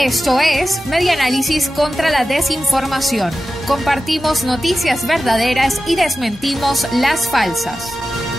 Esto es Media Análisis contra la Desinformación. Compartimos noticias verdaderas y desmentimos las falsas.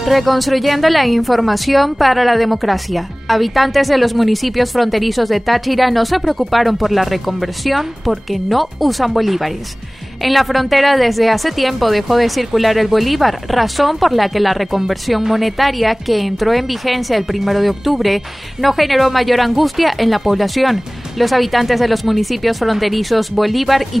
Reconstruyendo la información para la democracia. Habitantes de los municipios fronterizos de Táchira no se preocuparon por la reconversión porque no usan bolívares. En la frontera desde hace tiempo dejó de circular el bolívar, razón por la que la reconversión monetaria que entró en vigencia el primero de octubre no generó mayor angustia en la población. Los habitantes de los municipios fronterizos Bolívar y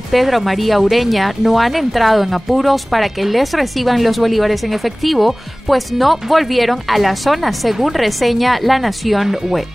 Pedro María Ureña no han entrado en apuros para que les reciban los bolívares en efectivo, pues no volvieron a la zona, según reseña La Nación Web.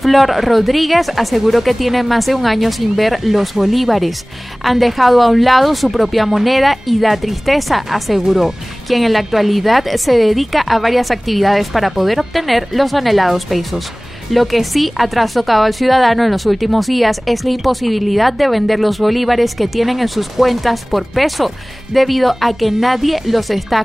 Flor Rodríguez aseguró que tiene más de un año sin ver los bolívares. Han dejado a un lado su propia moneda y da tristeza, aseguró, quien en la actualidad se dedica a varias actividades para poder obtener los anhelados pesos. Lo que sí ha trastocado al ciudadano en los últimos días es la imposibilidad de vender los bolívares que tienen en sus cuentas por peso, debido a que nadie los está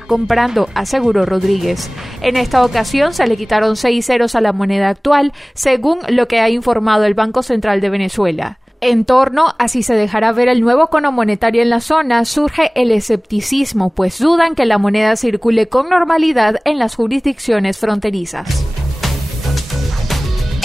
comprando, aseguró Rodríguez. En esta ocasión se le quitaron seis ceros a la moneda actual, según lo que ha informado el Banco Central de Venezuela. En torno a si se dejará ver el nuevo cono monetario en la zona, surge el escepticismo, pues dudan que la moneda circule con normalidad en las jurisdicciones fronterizas.